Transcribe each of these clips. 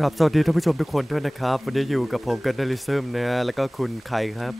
ครับสวัสดีท่านผู้ชมทุกคนด้วยนะครับ วันนี้อยู่กับผมกันเดลิซึมนะฮะแล้วก็คุณไข่ครับ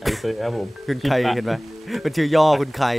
ไอ้ซื้อครับผมคุณไข่เห็นไหมเป็นชื่อย่อคุณไข่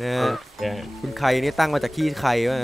นะฮะแกคุณไข่นี่ตั้งมาจากขี้ไข่วะ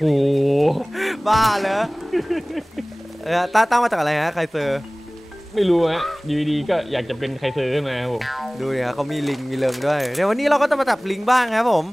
โอ้โหบ้าเหรอเออตั้งตั้งมาจากอะไรฮะไคเซอร์ไม่รู้ฮะอยู่ดีๆก็อยากจะเป็นใครซื้อขึ้นมาครับผมดูเนี่ยเขามีลิงมีเลิงด้วยเดี๋ยววันนี้เราก็จะมาจับลิงบ้างครับผม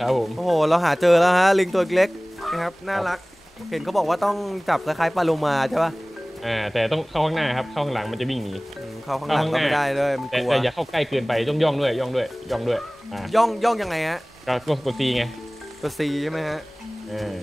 ครับผมโอ้โหเราหาเจอแล้วฮะลิงตัวเล็กนะครับน่ารัก เห็นเขาบอกว่าต้องจับคล้ายๆปลาโลมาใช่ป่ะอ่าแต่ต้องเข้าข้างหน้าครับเข้าข้างหลังมันจะวิ่งหนีอืมเข้าข้างหลังก็ไม่ได้เลยมันแต่กลัวแต่อย่าเข้าใกล้เกินไปต้องย่องด้วยย่องด้วยย่องด้วยอ่าย่องย่องยังไงฮะก็ก็กดตีไงตัวซีใช่ไหมฮะเออ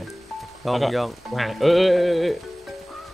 ย่องแล้วก็ย่องห่างเออเออเออเออ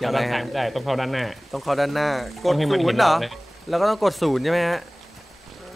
ยังไงเข้าด้านข้าฮะงไม่ได้ต้องเข้าด้านหน้าต้องเข้าด้านหน้ากดต้องให้มันศูเห็นนย์เหรอนะแล้วก็ต้องกดศูนย์ใช่ไหมฮะ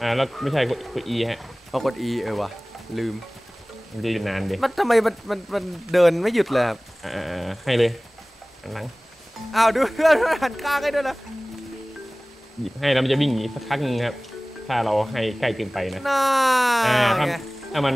อ่าแล้วไม่ใช่กดกด E ฮะเอากด E เออวะลืม มันจะอยู่นานดิมันทำไมมันมันมันเดินไม่หยุดเลยครับอ่าอ่าอ่าให้เลยอันหลังอ้าวดูเพื่อนหันข้างให้ด้วยนะหยิบให้แล้วมันจะวิ่งหนีสักพักหนึงครับ ถ้าเราให้ใกล้เกินไปนะน่าอ่าถ้าไงถ้ามัน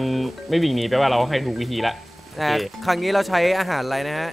ไม่วิ่งหนีแปลว่าเราให้ถูกวิธีละนะโอเคครั้งนี้เราใช้อาหารอะไรนะฮะ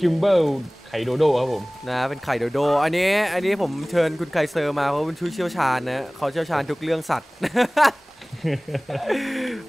คิมเบลไข่โดโดครับผมนะเป็นไข่โดโด อันนี้อันนี้ผมเชิญคุณไคเซอร์มาเพราะเป็นผู้เชี่ยวชาญนะเขาเชี่ยวชาญทุกเรื่องสัตว์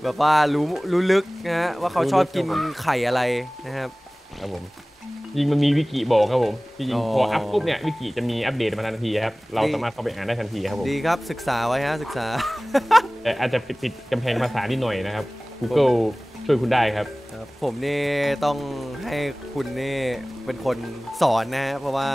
แบบว่ารู้รู้ลึกนะฮะว่าเขาชอบกินไข่อะไรนะครับครับผมยิงมันมีวิกิบอกครับผมที่ยิงอ๋อพออัพปุ๊บเนี่ยวิกิจะมีอัปเดตมาทันทีครับเราดีสามารถเข้าไปอ่านได้ทันทีครับผมดีครับศึกษาไว้ฮะศึกษาแต่อาจจะปิดปิดกำแพงภาษานิดหน่อยนะครับ Google ช่วยคุณได้ครับครับ ผมนี่ต้องให้คุณนี่เป็นคนสอนนะฮะเพราะว่า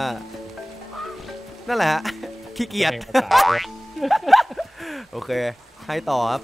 นั่นแหละฮะขี้เกียจกำแพงภาษาครับโอเค ให้ต่อครับ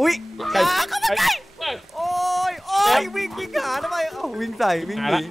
อุ้ยใกล้อย่าเข้ามาใกล้โอ้ยโอ้ยวิ่งวิ่งหาทำไมเอ้าวิ่งใส่วิ่งหหานีละ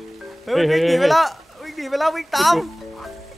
เฮ้ยเฮ้วิ่ยงหนีเฮ้ยไปแล้ววิ่งหนีไปแล้ววิ่งตาม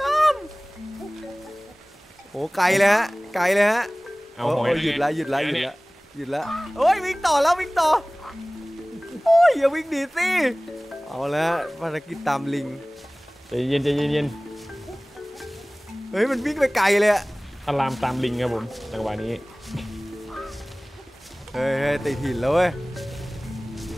ตามโอ้ไกลเลยฮะไกลเลยฮะเอาโอ้หอยโอ้หยุดแล้วหยุดแล้วหยุดเนี่แล้วหยุดแล้วโอ้ยวิ่งต่อแล้ววิ่งต่อโอ้ยอย่าวิ่งหนีสิเอาแล้วภารกิจตามลิงใจเย็นใจเย็นเย็นเฮ้ยมันวิ่งไปไกลเลยอะ อารามตามลิงครับผมจังหวะนี้เฮ้ยเฮ้ยติดหินแล้วเว้ย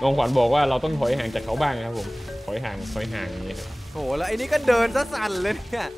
น้องขวัญบอกว่าเราต้องถอยห่างจากเขาบ้างครับผมถอยห่างถอยห่างอย่างนี้ครับโหแล้วไอ้นี่ก็เดินซะสั่นเลยเนี่ย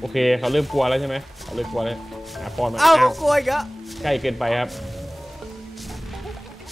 โอเคเขาเริ่มกลัวแล้วใช่ไหมเขาเริ่มกลัวแล้วหาปอนมาเอ้าอ้าเขาวกลัวอีกอะใกล้เกินไปครับ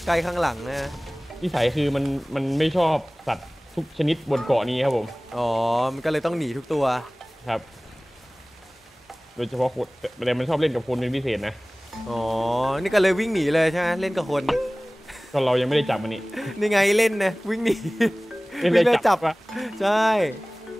ไกลข้างหลังนะนิสัยคือมันมันไม่ชอบสัตว์ทุกชนิดบนเกาะนี้ครับผม อ๋อ มันก็เลยต้องหนีทุกตัว ครับ โดยเฉพาะคนแต่มันชอบเล่นกับคนเป็นพิเศษนะ อ๋อ นี่ก็เลยวิ่งหนีเลยใช่ไหมเล่นกับคน ก็เรายังไม่ได้จับมันนี่ นี่ไงเล่นนะวิ่งหนีเล่นวิ่งได้ได้จัจับบปะใช่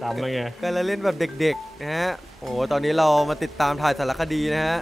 จับแล้วไงก็เลยเล่นแบบเด็กๆนะฮะ โอ้ตอนนี้เรามาติดตามถ่ายสารคดีนะฮะ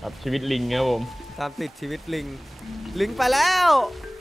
ครับชีวิตลิงครับผม ตามติดชีวิตลิง ลิงไปแล้ว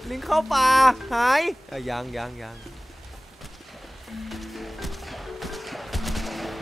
ลิงเข้าป่าหายเอ้ยยังยังยัง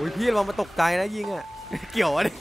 อุ้ยพี่เรามาตกใจนะยิงอะ เกี่ยวอะเนี่ย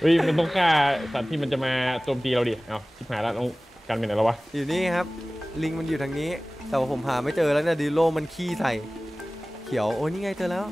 เฮ้ยมันต้องฆ่าสัตว์ที่มันจะมาโจมตีเราดิ เอาชิบหายแล้วต้องกันไปไหนแล้ววะ อยู่นี่ครับ ลิงมันอยู่ทางนี้ แต่ว่าผมหาไม่เจอแล้วเนี่ยดิโลมันขี้ใส่ เขียว โอ้ยนี่ไงเจอแล้ว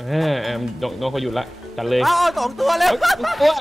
อ่าอ่าน้องน้องเขาหยุดละจัดเลยเอาเอาสองตัวแล้ว เอ้ยตัว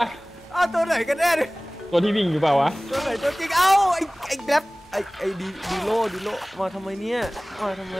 เอาตัวไหนกันแน่เนี่ยตัวที่วิ่งอยู่เปล่าวะ ตัวไหนตัวจริง เอาไอ้ไอ้แกร็บไอ้ไอ้ดีดีโลดีโลมาทำไมเนี่ย มาทำไม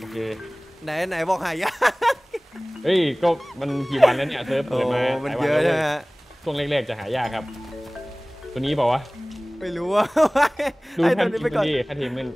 โอเค ไหนไหนบอกหายากเฮ้ยก็มันกี่วันแล้วเนี่ยเซิร์ฟโอ้เปิดมามันหลาวัเยอะแล้วใช่ไหมว้ฮะช่วงแรกๆจะหายากครับ ตัวนี้เปล่าวะไม่รู้ว่าดูให้ท่าตัวนนี้ทีไปมก่อนนี่ค่าเทมมัน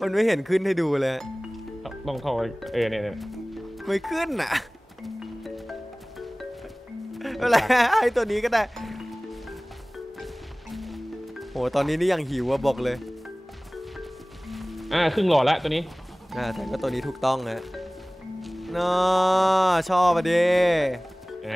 มันไม่เห็นขึ้นให้ดูเลยต้องเข้าไปเออเนี่ยเนี่ยไม่ขึ้นอะอะไรให้ตัวนี้ก็ได้โหตอนนี้นี่ยังหิวอะบอกเลย อ่าครึ่งหลอดละตัวนี้ อ่าแต่ก็ตัวนี้ถูกต้องนะน่าชอบอะดิ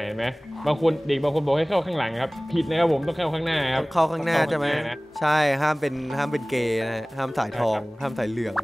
เห็นไหมบางคนเด็กบางคนบอกให้เข้าข้างหลังครับ ผิดนะครับผมต้องเข้าข้างหน้าคต้รัอบงเข้าข้างหน้าต้องใช่ไหมเข้าข้างน้านะใช่ห้ามเป็นห้ามเป็นเกย์นะฮะห้ามสายทอง ห้ามสายเหลือง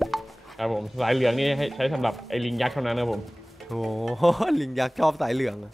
ครับผมสายเหลืองนี่ให้ใช้สำหรับไอ้ลิงยักษ์เท่านั้นนะครับผมโอ้โหลิงยักษ์ชอบสายเหลืองอะ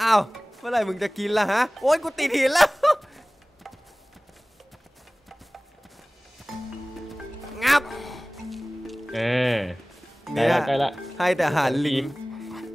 อ้าวเมื่อไหร่มึงจะกินล่ะฮะโอ้ยกูติดหินแล้ว ใกล้เนี่ยละใกล้ละให้แต่อาหารลิง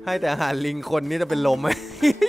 ให้แต่อาหารลิงคนนี่จะเป็นลมไหม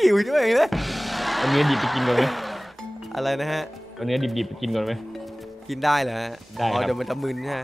หิวช่วยเลยเอาเนื้อดิบไปกินก่อนไหมอะไรนะฮะเอาเนื้อดิบๆไปกินก่อนไหมกินได้เหรอฮะได้ครับอ๋อเดี๋ยวมันจะมึนใช่ไหม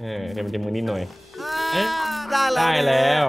เออเดี๋ยวมันจะมือนิดหน่อยอ่าได้แล้วได้แล้ว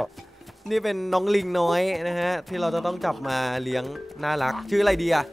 นี่เป็นน้องลิงน้อยนะฮะ ที่เราจะต้องจับมาเลี้ยงน่ารัก ชื่ออะไรดีอะ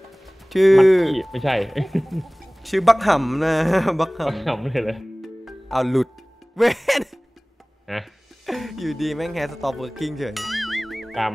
ชื่อมักกี้ไม่ใช่ ชื่อบักหำนะบักหบักหำเลยเลยำเอาหลุดเว้นนะ อยู่ดีแม่งแฮสต็อปเวิร์กิ้งเฉยกรรม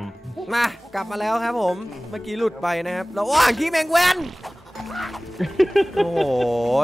มากลับมาแล้วครับผมเมื่อกี้หลุดไปนะครับระหว่างที่แมงแวนโอ้โห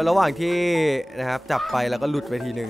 ระหว่างที่นะครับจับไปแล้วก็หลุดไปทีนึง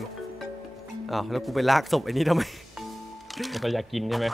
อ้าวแล้วกูไปลากศพไอ้นี่ทำไมเราอยากกินใช่ไหม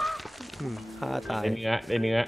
อืมฆ่าตายได้เนื้อได้เนื้อ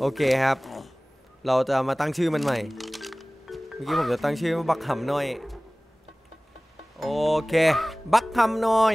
โอเคครับ เราจะมาตั้งชื่อมันใหม่ เมื่อกี้ผมจะตั้งชื่อว่าบักหำน้อย โอเค บักหำน้อย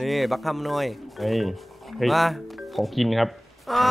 นี่บักหำน้อยเฮ้ยเฮ้ยมาของกินครับอ่า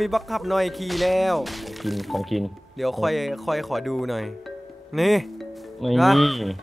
มีบักหำน้อยขี่แล้ว ของกินของกิน เดี๋ยวค่อยค่อยขอดูหน่อย นี่นี่นะ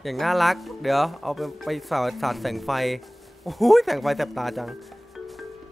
อย่างน่ารัก เดี๋ยวเอาไปไปสาดสาดแสงไฟโอ้โหแสงไฟแสบตาจัง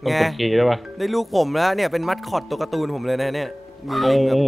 ต้องไงกดเกย์ด้วยป่ะได้ลูกผมแล้วเนี่ยเป็นมัดคอตตัวการ์ตูนผมเลยนะเนี่ยมีโอ้ลิงแบบโห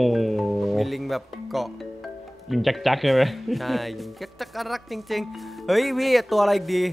มีลิงแบบเกาะยิงจักจักใช่ไหมใช่ยิงจักจักรักจริง ๆ เฮ้ยพี่ตัวอะไรอีกดี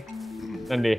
นั่นดิ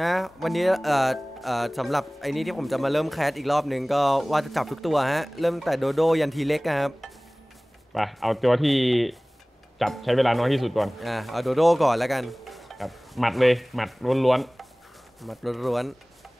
นะวันนี้เอ่อเอ่อสำหรับไอ้นี้ที่ผมจะมาเริ่มแคสอีกรอบหนึ่งก็ว่าจะจับทุกตัวฮะ เริ่มแต่โดโดยันทีเล็กนะครับไปเอาตัวที่จับใช้เวลาน้อยที่สุดก่อนอ่าเอาโดโดก่อนแล้วกันครับหมัดเลยหมัดล้วนหมัดล้วน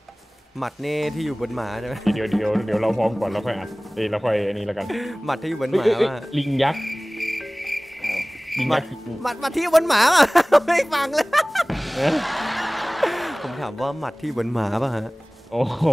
ๆหมัดนี่ที่อยู่บนหมาใช่ไหม ๆเดี๋ยวเดี๋ยวเดี๋ยวเราพร้อมก่อนแล้วค่อยอัดเอ้ยเราค่อยอันนี้แล้วกันหมัดที่อยู่บนหเฮ้ยมาเฮ้ยเฮ้ยว่ะลิงยักษ์ลิงยักษ์หมัดหมัดที่บนหมาอะ ไม่ฟังเลย เอ๊ะผม ถามว่าหมัดที่บนหมาป่ะฮะ โอ้โห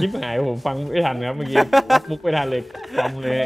คลิปหายผมฟังไม่ทันนะครับเมื่อกี้มุกไม่ทันเลยจำเลย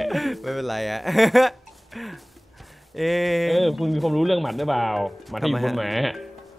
ไม่เป็นไรอะเอเออ คุณมีความรู้เรื่องหมัดหรือเปล่าหมัดที่อยู่บนหมาฮะ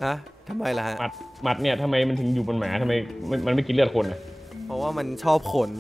ฮะทำไมล่ะฮะหมัดหมัดเนี่ยทำไมมันถึงอยู่บนหมาทำไมมันมันไม่กินเลือดคนอะเพราะว่ามันชอบขน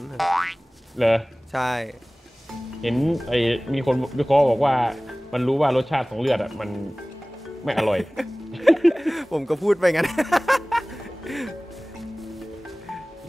เหรอใช่ เห็นไอ้มีคนวิเคราะห์บอกว่า มันรู้ว่ารสชาติของเลือดอะมันไม่อร่อย ผมก็พูดไปงั้น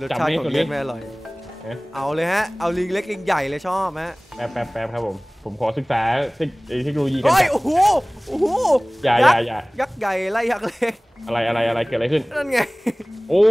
รสชาติของเลือดไม่อร่อยเอ๊ะเอาเลยฮะ เอาลิงเล็กลิงใหญ่เลยชอบฮะ แป๊บแป๊บแป๊บครับผม ผมขอศึกษาเทคเทคโนโลยีกันเฮ้ยจับโอ้โห โอ้โหอย่าอยัย่ากษ์อย่ายักษ์ใหญ่ไล่ยักษ์เล็ก อะไรอะไรอะไรเกิดอะไรขึ้น นั่นไง โอ้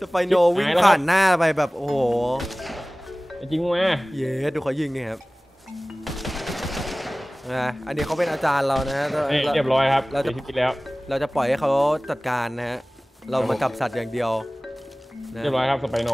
สไปโนวิ่งหายแล้วผ่านหน้าไปแบบโอ้โห จริงมาเย้ดูเขายิงนี่ครับนะอันนี้เขาเป็นอาจารย์เรานะฮะเอ้ยเราเรียบร้อยครับเราจะเสียชีวิตแล้ว เราจะปล่อยให้เขาจัดการนะฮะ เราครับผมมาจับสัตว์อย่างเดียว นะเรียบร้อยครับสไปโน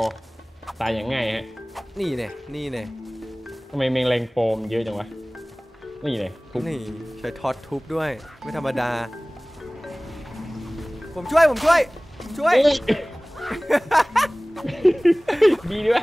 ตายอย่างง่ายฮะนี่เนี่ยนี่เนี่ยทำไมแมงแรงโปมเยอะจังวะนี่เลยทุบนี่ใช้ท็อตทุบด้วย ไม่ธรรมดา ผมช่วยผมช่วยผมช่วยโอ้ยดีด้วย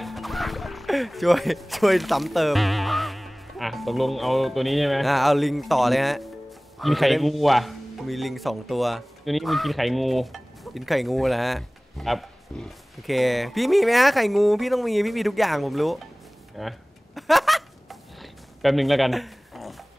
ช่วยช่วยซ้ำเติม อะตกลงเอาตัวนี้ใช่ไหมอ่าเอาลิงต่อเลยฮะกินไข่งูอะมีลิงสองตัว ตัวนี้มันกินไข่งู กินไข่งูแหละฮะครับ โอเค พี่มีไหมฮะไข่งูพี่ต้องมีพี่มีทุกอย่างผมรู้ นะแป๊บหนึ่งแล้วกัน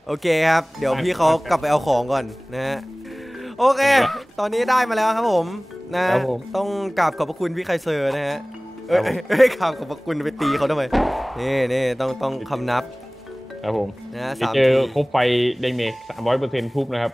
โอเคครับ เดี๋ยวพี่เขากลับไปเอาของก่อนนะฮะโอเค ตอนนี้ได้มาแล้วครับผมนะครับผม ต้องกราบขอบพระคุณพี่ไคเซอร์นะฮะเอ้ยครับผมเอ้ยกราบขอบพระคุณไปตีเขาทำไมนี่นี่ต้องต้องคำนับครับผมนะฮะเดี๋ยวสามเจอทีครบไฟเดเมจสามร้อยเปอร์เซ็นต์ทุบนะครับ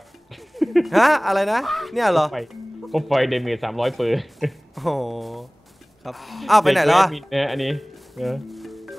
ฮะอะไรนะ เนี่ยเหรอ ไฟครบไฟเดเมจสามร้อยเปอร์ โอ้โหครับอ้าวไปไหนแล้วอะเนะอันนี้เออ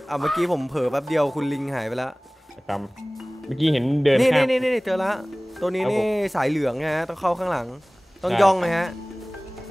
อ่าเมื่อกี้ผมเผลอแป๊บเดียวคุณลิงหายไปแล้วกรรมเมื่อกี้เห็นเดินนี่ข้านี่มนี่นี่เจอแล้วตัวนี้ครับผม นี่สายเหลืองนะฮะต้องเข้าข้างหลัง ต้องใช่ย่องนะฮะ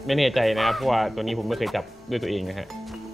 ไม่แน่ใจนะครับเพราะว่าตัวนี้ผมไม่เคยจับด้วยตัวเองนะฮะ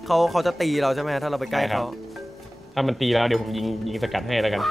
เขาเขาจะตีเราใช่ไหมฮะถ้าเราไปใกล้ใช่ครับ เขาถ้ามันตีแล้วเดี๋ยวผมยิงยิงสกัดให้แล้วกัน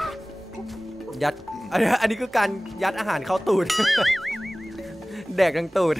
ยัดอันนี้อันนี้คือการยัดอาหารเข้าตูด แดกทั้งตูด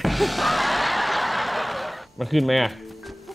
มันขึ้นไหมอะ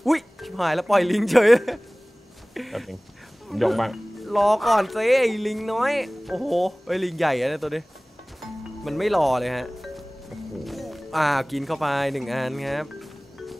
อุ้ยชิบหายแล้วปล่อยลิงเฉยแป๊บหนึงผมยองบ้างรอก่อนเซ่ไอ้ลิงน้อย โอ้โหไอ้ยลิงใหญ่อะเนี่ยตัวนี้ มันไม่รอเลยฮะอ่ากินเข้าไปหนึ่งอันครับ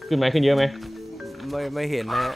ขึ้นไหมขึ้นเยอะไหมไม่ไม่เห็นนะฮะ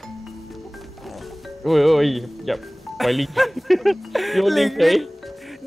โอ้ยโอ้ยอย่าปล่อยลิงโยนลิงเฉย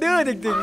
ดื้อจริง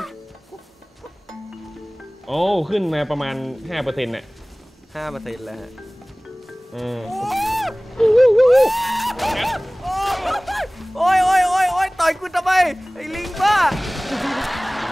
โอ้ ขึ้นมาประมาณ5%น่ะๆห้าเปอร์เซ็นต์แล้วฮะ อืมโอ้ยโอ้ยโอ้ยโอ้ยต่อยกูทำไมไอ้ลิงบ้า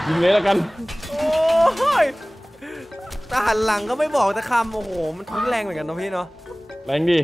ยิงเลยแล้วกัน โอ้ยแต่หันหลังก็ไม่บอกแต่คำโอ้โห มันทุนแรงเหมือนกันเนาะพี่เนาะแรงดิ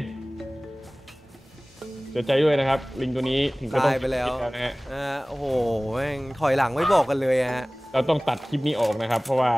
เสียใจด้วยนะครับ ลิงตัวนี้ถึงก็ต้องตายไปแล้วคิดนะฮะอ่าโอ้โหแม่งถอยหลังไม่บอกกันเลยอะฮะ เราต้องตัดคลิปนี้ออกนะครับ เพราะว่า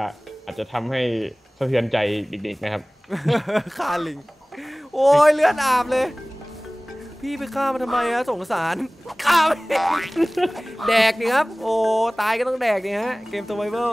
อาจจะทำให้สะเทือนใจเด็กๆนะครับฆ่าลิง โอ้ยเลือดอาบเลย พี่ไปฆ่ามันทำไมฮะสงสารฆ่าไม่แดกนี่ครับ โอ้ตายก็ต้องแดกนี่ฮะเกม survival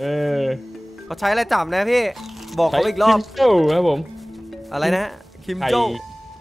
เออเขาใช้อะไรจับนะพี่ บอกเขาอีกรอบใช้คิมโจ้ครับผม อะไรนะฮะคิมไข่โจ้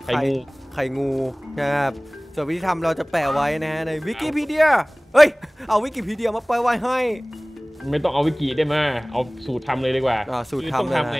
ไข่งูไข่งูนะครับส่วนวิธีทำเราจะแปะไว้นะฮะในวิกิพีเดียเฮ้ย เอาวิกิพีเดียมาแปะไว้ให้ ไม่ต้องเอาวิกิได้มาเอาสูตรทำเลยดีกว่าอ่าสูตรคือทำต้องเลยนะทำใน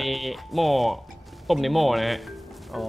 หม้อ ต้มในหม้อนะฮะ อ๋อ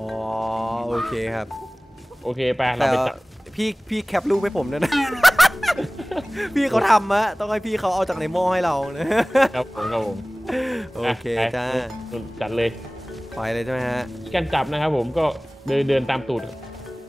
โอเคครับโอเคไปเราแต่ไปจับพี่พี่แคปรูปให้ผมด้วยนะ พี่เขาทำอะต้องให้พี่เขาเอาจากในหม้อให้เรานะครับผมครับผมโอเคอะไปจ้าจัดเลยไปเลยใช่ไหมฮะการจับนะครับผมก็เดินเดินตามตูด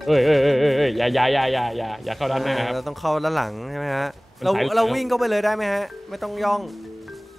เอ้ยเอ้ยเอ้ยเอ้ยเอ้ยอย่าอย่าอย่าอย่าอย่าอย่าเข้าด้านหน้าครับ เราต้องเข้าด้านหลังใช่ไหมฮะมันเราถ่าย เราวิ่งเข้าไปเลยได้ไหมฮะ ไม่ต้องย่อง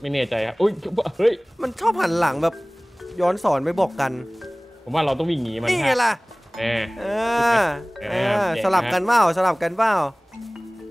ไม่แน่ใจครับอุ้ยเฮ้ยมันชอบหันหลังแบบ ย้อนสอนไม่บอกกัน ผมว่าเราต้องวิ่งหนีมันนี่ไงล่ะแหมเออเอเอออเก่งนะสลับกันเปล่าสลับกันเปล่า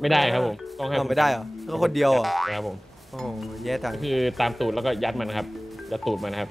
ไม่ได้ครับผมต้องให้เอาไม่ได้เหรอก็คนเดียวเหรอครับผมโอ้โหแย่จังก็คือตามตูดแล้วก็ยัดมันนะครับยัดตูดมันนะครับ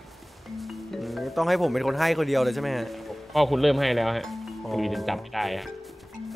อืมต้องให้ผมเป็นคนให้คนเดียวเลยใช่ไหมฮะก็คุณเริ่มให้แล้วฮะอ๋อคือจะจับไม่ได้ฮะ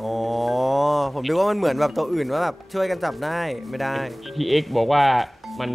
อ๋อผมนึกว่ามันเหมือนแบบตัวอื่นว่าแบบช่วยกันจับได้ไม่ได้ PTX บอกว่ามัน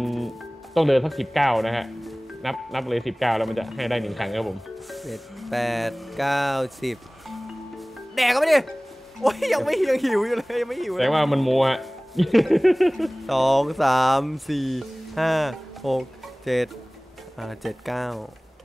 ต้องเดินสักสิบเก้านะฮะ นับนับเลยสิบเก้าแล้วมันจะให้ได้หนึ่งครั้งครับผมเจ็ดแปดเก้าสิบแดกก็ไม่ดิโอ้ยยังไม่ยังหิวอยู่เลยยังไม่หิวเลแต่ยว่ามันโมฮะสองสามสี่ห้าหกเจ็ดอ่าเจ็ดเก้า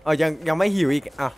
อ๋อยังยังไม่หิวอีกอะ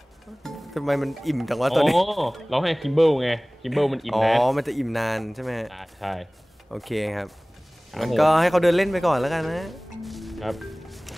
ทำไมมันอิ่มจังวะตัวนี้อ๋อเราให้คิมเบิลไงคิมเบิลมันอิ่มอ๋อนะมันจะอิ่มนานใช่ไหมอ่าใช่โอเคครับ ครับมันก็ให้เขาเดินเล่นไปก่อนแล้วกันนะครับ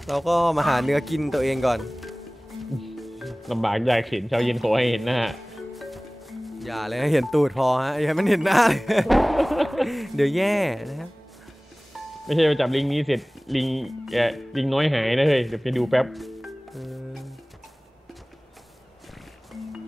เราก็มาหาเนื้อกินตัวเองก่อน ลำบากอยากเห็นชาวเย็นขอให้เห็นนะฮะอย่าเลยนะเห็นตูดพอฮะอย่าให้มันเห็นหน้าเลย เดี๋ยวแย่นะครับไม่ใช่มาจับลิงนี้เสร็จลิงแกลิงน้อยหายนะเฮ้ยเดี๋ยวไปดูแป๊บเออ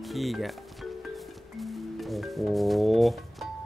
ขี้แกะโอ้โห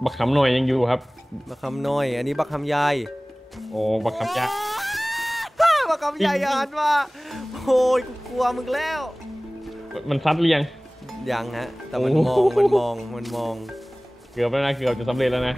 บักคำหน่อยยังอยู่ครับ บักคำน้อย อันนี้บักคำยาย โอ้บักคำยากบั กคำยายอ่านว่าโอ้ยกูกลัวมึงแล้ว มันซัดเรียงยังฮะ แต่มันโอ้มโหองมันมองมันมอง เกือบแล้วนะเกือบจะสำเร็จแล้วนะ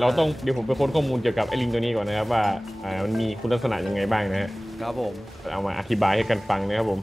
เราต้องเดี๋ยวผมไปค้นข้อมูลเกี่ยวกับไอ้ลิงตัวนี้ก่อนนะครับว่าอ่ามันมีคุณลักษณะยังไงบ้างนะฮะครับผมเอามาอธิบายให้กันฟังนะครับผม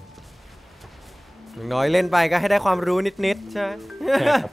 อย่างน้อยเล่นไปก็ให้ได้ความรู้นิดๆใช่ไหมใช่ครับ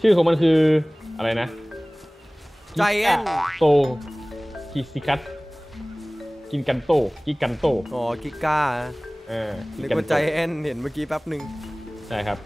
ชื่อของมันคืออะไรนะ ใจแอนโตคิซิคัส กินกันโตกิกันโตอ๋อกิก้าอ่านึกกิว่าใจแอนเห็นเมื่อกี้แป๊บหนึ่งใช่ครับ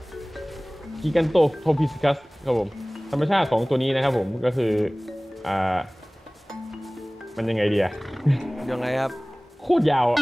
กิกันโตโทพิซิคัสครับผมธรรมชาติของตัวนี้นะครับผมก็คืออ่ามันยังไงดีอะยังไงครับโคตรยาวอะ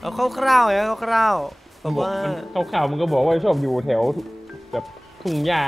เอาคร่าวๆนะคร่าวๆเพมันราะบอกว่ามันข่าวๆมันก็บอกว่าชอบอยู่แถวแบบทุ่งหญ้า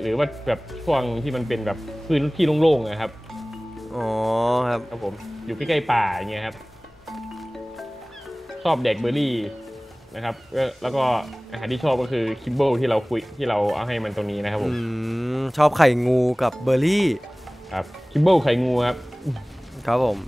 หรือว่าแบบช่วงที่มันเป็นแบบพื้นที่โล่งๆนะครับ อ๋อครับครับผม อยู่ใกล้ๆป่าอย่างเงี้ยครับ ชอบแดกเบอร์รี่นะครับแล้วแล้วก็อาหารที่ชอบก็คือคิมเบิลที่เราคุยที่เราเอาให้มันตรงนี้นะครับผอืมมชอบไข่งูกับเบอร์รี่ครับคิมเบิลไข่งูครับครับผม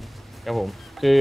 ครับผม คือ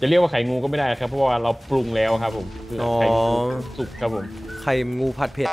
จะเรียกว่าไข่งูก็ไม่ได้ครับ เพราะว่าเราปรุงแล้วครับ ผมคือออ ไข่งูสุกครับผมไข่งูผัดเผ็ด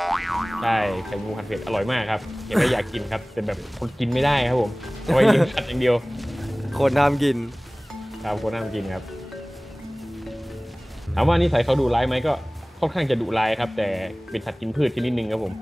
ใช่ไข่งูผัดเผ็ดอร่อยมากครับเห็นแล้วอยากกินครับแต่แบบคนกินไม่ได้ครับผมเอาไว้เลี้ยงสัตว์อย่างเดียว คนทำกิน ครับคนน่ากินครับ ถามว่านิสัยเขาดุร้ายไหมก็ค่อนข้างจะดุร้ายครับ แต่เป็นสัตว์กินพืชชนิดหนึ่งครับผม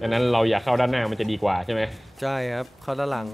ดังนั้นเราอยากเข้าด้านหน้ามันจะดีกว่าใช่ไหมใช่ครับ เข้าด้านหลัง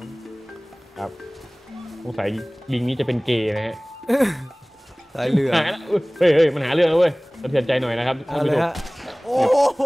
ครับสงสัยลิงนี้จะเป็นเกย์นะฮะสายเรือหายแล้วเฮ้ยเฮ้ยมันหาเรื่องแล้วเว้ยสะเทือนใจหน่อยนะครับท่านอะไรผู้ชมฮะโอ้โห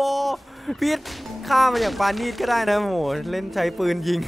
พีทฆ่ามันอย่างปานีดก็ได้นะโหเล่นใช้ปืนยิง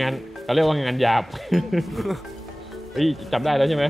งาน เขาเรียกว่างานหยาบเฮ้ยจับได้แล้วใช่ไหม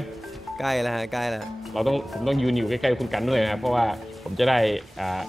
ใกล้แล้วฮะใกล้แล้วเราต้องผมต้องยืนอยู่ใกล้ๆคุณกันด้วยนะครับเพราะว่าผมจะได้อ่า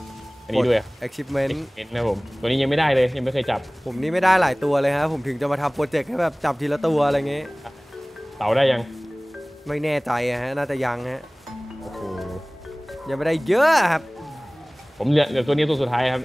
ไออันนี้ด้วย achievement เห็นนะครับผมตัวนี้ยังไม่ได้เลยยังไม่เคยจับ ผมนี่ไม่ได้หลายตัวเลยครับผมถึงจะมาทำโปรเจกต์ให้แบบจับทีละตัวอะไรเงี้ยเต่าได้ยัง ไม่แน่ใจอะฮะน่าจะยังฮะโอ้โหยังไม่ได้เยอะครับ ผมเหลือเหลือตัวนี้ตัวสุดท้ายครับ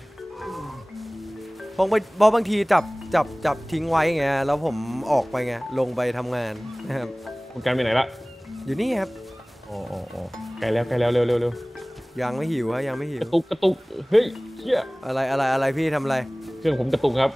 เพราะว่าเพราะบางทีจับจับจับทิ้งไว้ไงแล้วผมออกไปไงลงไปทำงานนะครับคุณกันไปไหนละอยู่นี่ครับอ๋ออ๋ออ๋อใกล้แล้วใกล้แล้วเร็วเร็วเร็วยังไม่หิวฮะยังไม่หิกว ระตุกกระตุกเฮ้ยเชี่ยอะไรอะไรอะไรพี่ทำอะไรเครื่องผมกระตุกครับ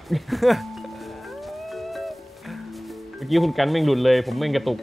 เมื่อกี้คุณกันแม่งหลุดเลย ผมแม่งกระตุก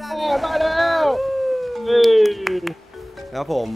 ได้ได้แล้วเฮ้ยครับผม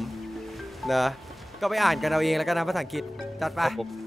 นะก็ไปอ่านกันเอาเองแล้วกันนะภาษาอังกฤษจัดไป ครับผม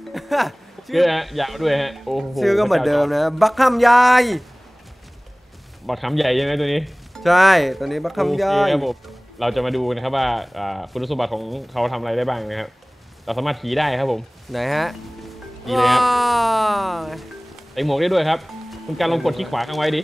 ชื่อฮะยาวด้วยฮะโอ้โหชื่อก็เหมือนเดิมนะบักคำยายบักคำใหญ่ใช่ไหมตัวนี้ ใช่ตัวนี้บักคำยาโอยเคครับผมเราจะมาดูนะครับว่าอ่าคุณสมบัติของเขาทำอะไรได้บ้างนะครับเราสามารถขี่ได้ครับผมไหนฮะนี่เลยครับว้าวใส่หมวกได้ด้วยครับคุณการลองกดที่ขวาข้างไว้ดิ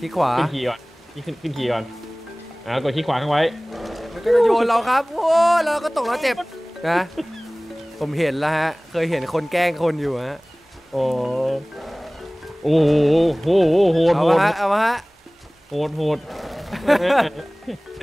คลิกขวาขึ้นขี่ก่อนนี่ขึ้นขึ้นขี่ก่อนอ่ากดที่ขวาข้างไว้มันก็จะโยนเราครับโอ้เราก็ตกแล้วเจ็บนะ ผมเห็นแล้วฮะ เคยเห็นคนแกล้งคนอยู่ฮะ โอ้โอ้โหโหโหดเอาโหวะดฮะเอาวะฮะโหดโหด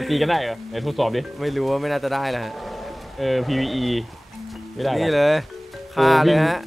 ตีกันได้เหรอไหนทดสอบดิ ไม่รู้ว่าไม่น่าจะได้แล้วฮะ เออ PVE ไม่ได้หรอนี่เลยฆ่าเลยฮะ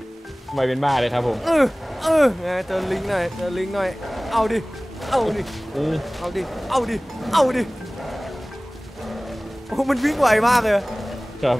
ทำไมเป็นบ้าเลยครับผมเออเออไงเจอลิงก์หน่อยเจอลิงก์หน่อย เอาดิ เอาดิเออเอาดิ เอาดิ เอาดิ โอ้ มันวิ่งไวมากเลย ครับ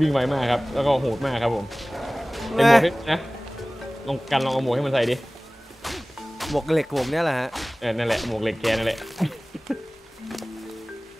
วิ่งไวมากครับ แล้วก็โหดมากครับผมไอหมวกให้นะลองกันลองเอาหมวกให้มันใส่ดิหมวกเหล็กผมเนี่ยแหละฮะเออนั่นแหละหมวกเหล็กแกนั่นแหละ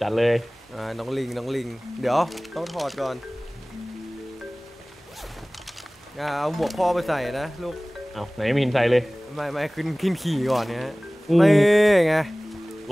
จัดเลยอ่าน้องลิงน้องลิง เดี๋ยวต้องถอดก่อนอ่าเอาหมวกพ่อไปใส่นะลูกเอาไหนไม่เห็นใส่เลยไม่ไม่ขึ้นขึ้นขี่ก่อนเนี่ยฮะอืมนี่ไง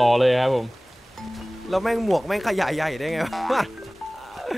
รอเลยครับผมแล้วแม่งหมวกแม่งขยายใหญ่ได้ไงวะ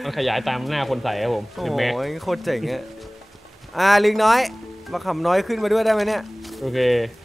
มันขยายตามหน้าคนใส่ครับผมโอ้เห็นโหไหมโคตรเจ๋งอะอ่าลิงน้อยมาขำน้อยขึ้นมาด้วยได้ไหมเนี่ย โอเค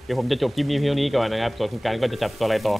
เดี๋ยวผมจะจบคลิปนี้เพียงเท่านี้ก่อนนะครับส่วนคุณการก็จะจับตัวอะไรต่อ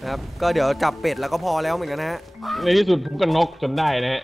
นะครับ ก็เดี๋ยวจับเป็ดแล้วก็พอแล้วเหมือนกันนะฮะ ในที่สุดผมก็น็อกจนได้นะฮะ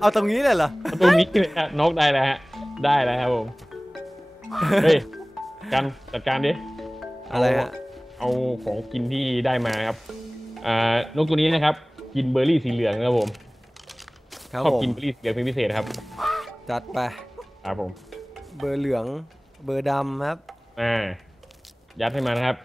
เอาตรงนี้เลยเหรอตรงนี้เลยฮะน็อกได้แล้วฮะ ได้แล้วครับผม เฮ้ยกันจัดการดิ อะไรฮะ เอาของกินที่ได้มาครับ อ่านกตัวนี้นะครับ กินเบอร์รี่สีเหลืองนะครับผมครับชอบผมกินเบอร์รี่สีเหลืองเป็นพิเศษครับจัดไปครับผม เบอร์เหลืองเบอร์ดำครับ อ่า ยัดให้มานะครับ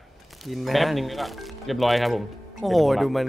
กินไหมแป๊บฮะหนึงแล้วก็เรียบร้อยครับผมโอ้โหดูมัน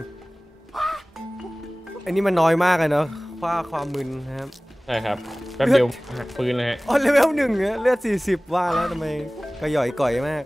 อันนี้มันน้อยมากเลยเนาะค่าความมึนนะครับใช่ครับแป๊บเดียวหักปืนเลยฮะอ๋อเลเวลหนึ่งอะเลือด40 ว่าแล้วทำไมกระหย่อยก่อยมาก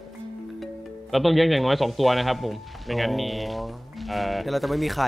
เราต้องเลี้ยงอย่างน้อยสองตัวนะครับผมไม่งั้นมีอ๋อ เอ่อเดี๋ยวเราจะไม่มีใคร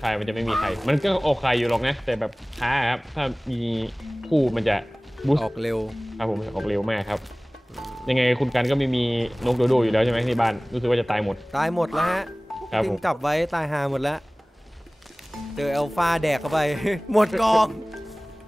ใช่มันจะไม่มีใคร มันก็โอใครอยู่หรอกนะ แต่แบบช้าครับ ถ้ามีคู่มันจะบูสออกเร็วครับผมออกเร็วมากครับ ยังไงคุณกันก็ไม่มีนกโดโดอยู่แล้วใช่ไหมที่บ้าน รู้สึกว่าจะตายหมด ตายหมดแล้วฮะครับทิ้ผงมจับไว้ตายหาหมดแล้ว เจออัลฟาแดกเข้าไป หมดกอง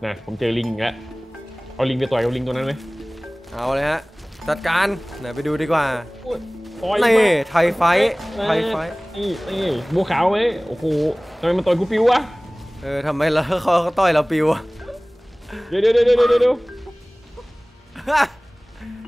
นะผมเจอลิงอีกแล้ว เอาลิงไปต่อยกับลิงตัวนั้นไหมเอาเลยฮะ จัดการไหนไปดูดีกว่าต่อยนี่มาไทยไฟท์ไทยไฟท์นี่นี่บัวขาวไหมโอ้โหทำไมมันต่อยกูปิววะเออทำไมแล้วเขาเขาต่อยเราปิวอะเดี๋ยวเดี๋ยวเดี๋ยวเดี๋ยวเดี๋ยว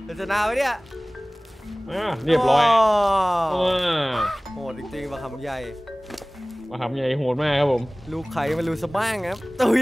จะชนะไหมเนี่ยอ่าเรียบร้อยโอ่าโหดจริงๆมาคำใหญ่มาครับใหญ่โหดมากครับผม ลูกใครไมารู้สะบ้างครับ ตุย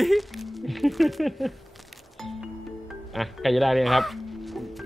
อะใกล้จะได้เลยครับ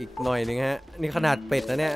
อีกหน่อยหนึงฮะ นี่ขนาดเป็ดนะเนี่ย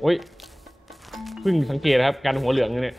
โอ้ยเพิ่งสังเกตนะครับ การหัวเหลืองเนี่ย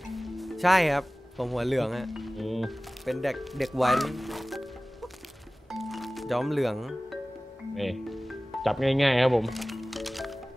ใช่ครับ ผมหัวเหลืองฮะ อืมเป็นเด็กเด็กแว้นย้อมเหลือง นี่จับง่ายๆครับผม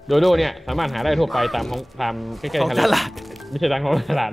โดโดเนี่ยสามารถหาได้ทั่วไปตามของตามใกล้ของๆทะเลตลาด ไม่ใช่ทางของตลาด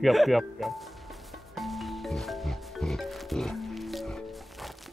เกือบเกือบเกือบ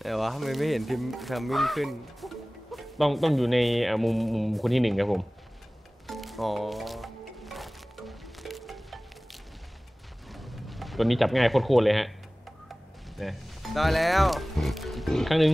แต่ว่าทำไมไม่เห็นทิมทำมิ่งขึ้น ต้องต้องอยู่ในเอ่อมุมมุมคนที่หนึ่งครับผม อ๋อตัวนี้จับง่ายโคตรๆเลยฮะนะได้แล้วอีกครั้งหนึ่ง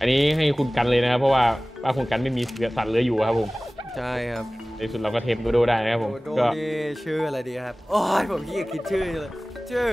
อันนี้ให้คุณกันเลยนะครับ เพราะว่าว่าคุณกันไม่มีเสือสัตว์เหลืออยู่ครับผมใช่ครับในที่สุดเราก็เทมโดโดได้นะครับผมโดโดก็นี่ชื่ออะไรดีครับโอ้ยผมขี้เกียจคิดชื่อเลยชื่อ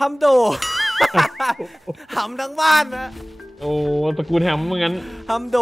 ฮัมโด หำทั้งบ้านนะ โอ้ตระกูลแฮมเหมือนกันฮัมโด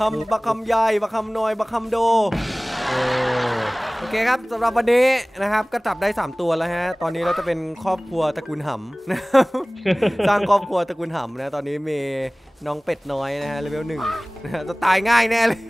ฮัมบักคำใหญ่บักคำน้อยบักคำโดโอ้โอเคครับสำหรับวันนี้นะครับก็จับได้ 3 ตัวแล้วฮะตอนนี้เราจะเป็นครอบครัวตระกูลหำนะครับสร้างครอบครัวตระกูลหำนะตอนนี้มีน้องเป็ดน้อยนะฮะเลเวลหนึ่งนะฮะจะตายง่ายแน่เลย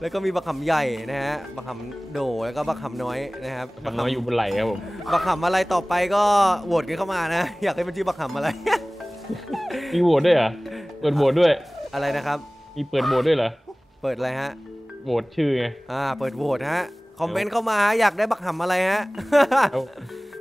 แล้วก็มีบักหำใหญ่นะฮะบักหำโดแล้วก็บักหำน้อยนะครับทำน้อยอยู่บนไหล่ครับผมบักหำอะไรต่อไปก็โหวตกันเข้ามานะ อยากให้มันชื่อบักหำอะไร มีโหวตด้วยเหรอเปิดโหวตด้วย อะไรนะครับ มีเปิดโหวตด้วยเหรอ เปิดอะไรฮะ โหวตชื่อไง อ่า เปิดโหวตฮะ คอมเมนต์เข้ามาฮะอยากได้บักหำอะไรฮะแล้ว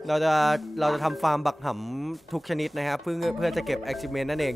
เราจะ เราจะทำฟาร์มบักหำทุกชนิดนะครับ เพื่อเพื่อจะเก็บ achievement นั่นเอง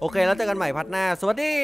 โอเค แล้วเจอกันใหม่พัดหน้า สวัสดี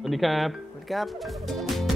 สวัสดีครับ สวัสดีครับ